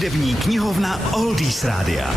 Hudební knihovna Oldies Rádia.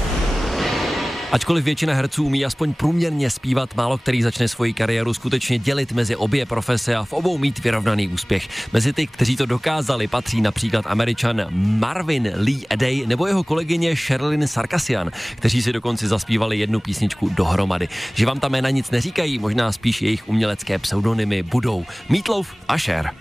Ačkoliv většina herců umí aspoň průměrně zpívat, málo který začne svoji kariéru skutečně dělit mezi obě profese a v obou mít vyrovnaný úspěch. Mezi ty, kteří to dokázali, patří například američan Marvin Lee Edey nebo jeho kolegyně Sherilyn Sarkasian, kteří si dokonce zaspívali jednu písničku dohromady. Že vám ta jména nic neříkají, možná spíš jejich umělecké pseudonymy budou Meatloaf a Cher.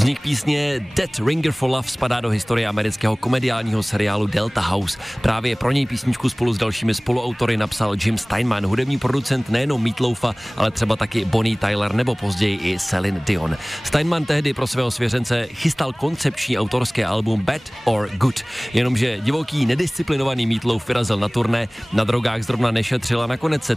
Vznik písně Dead Ringer for Love spadá do historie amerického komediálního seriálu Delta House. Právě pro něj písničku spolu s dalšími spoluautory napsal Jim Steinman, hudební producent nejenom Meatloafa, ale třeba taky Bonnie Tyler nebo později i Celine Dion. Steinman tehdy pro svého svěřence chystal koncepční autorské album Bad or Good, jenomže divoký, nedisciplinovaný Meatloaf vyrazil na turné, na drogách zrovna nešetřil a nakonec se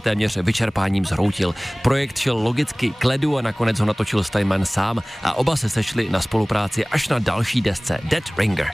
téměř vyčerpáním zhroutil. Projekt šel logicky k ledu a nakonec ho natočil Steinman sám a oba se sešli na spolupráci až na další desce Dead Ringer.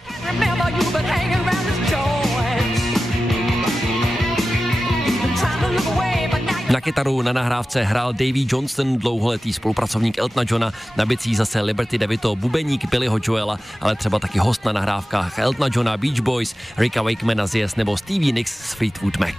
Na kytaru na nahrávce hrál Davy Johnston, dlouholetý spolupracovník Eltona Johna, na bicích zase Liberty DeVito, bubeník Billyho Joela, ale třeba taky host na nahrávkách Eltona Johna, Beach Boys, Ricka Wakemana z Yes nebo Stevie Nicks z Fleetwood Mac.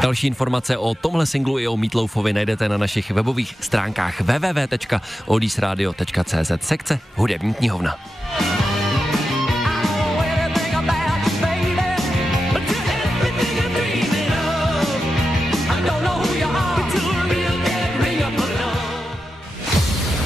Další informace o tomhle singlu i o Meatloafovi najdete na našich webových stránkách www.odisradio.cz sekce Hudební knihovna.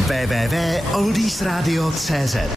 www.oldiesradio.cz